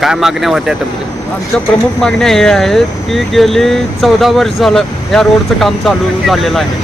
काय मागण्या होत्या तुमच्या? आमच्या प्रमुख मागण्या हे आहेत की गेली चौदा वर्ष झालं या रोडचं काम चालू झालेलं आहे.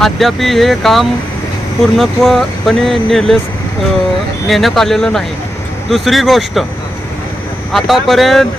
अद्याप हे काम पूर्णत्वपणे नेलेस अं, नेण्यात आलेलं नाही. दुसरी गोष्ट आतापर्यंत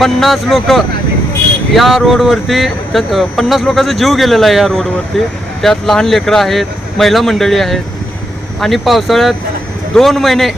पन्नास लोक या रोडवरती त्यात अं, पन्नास लोकांचा जीव गेलेला आहे या रोडवरती. त्यात लहान लेकरं आहेत महिला मंडळी आहेत. आणि पावसाळ्यात दोन महिने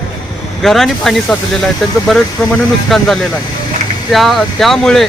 घराने पाणी साचलेलं आहे. त्यांचं बरेच प्रमाणे नुकसान झालेलं आहे. त्या त्यामुळे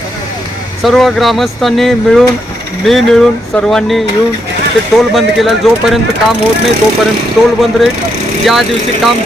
सर्व ग्रामस्थांनी मिळून मी मिळून सर्वांनी येऊन ते टोल बंद केलं. जोपर्यंत काम होत नाही तोपर्यंत टोल बंद राहील. ज्या दिवशी काम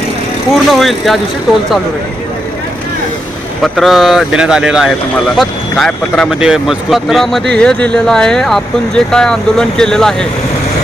पूर्ण होईल त्या दिवशी टोल चालू राहील. पत्र देण्यात आलेलं आहे तुम्हाला? पत- काय पत्रामध्ये मजकूर पत्रामध्ये हे दिलेलं आहे आपण जे काय आंदोलन केलेलं आहे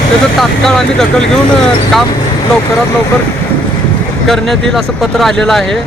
त्याचं तात्काळ आम्ही दखल घेऊन काम लवकरात लवकर करण्यात येईल असं पत्र आलेलं आहे.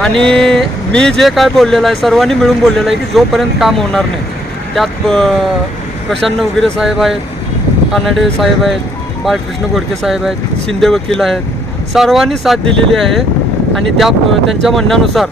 आणि मी जे काय बोललेलं आहे सर्वांनी मिळून बोललेलं आहे की जोपर्यंत काम होणार नाही त्यात अ, प्रशांत वगैरे साहेब आहेत कानडे साहेब आहेत बाळकृष्ण घोडके साहेब आहेत शिंदे वकील आहेत सर्वांनी साथ दिलेली आहे. आणि त्या त्यांच्या म्हणण्यानुसार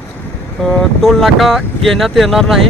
टोल नाका घेण्यात येणार नाही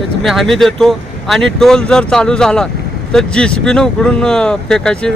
याची मी हमी देतो. आणि टोल जर चालू झाला तर जी सी पीनं उकडून फेकायची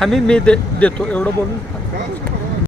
हमी मी दे देतो. एवढं बोलून.